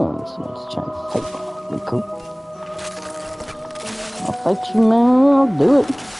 on this man's trying to fight me. Cool. I'll fight you, man. I'll do it.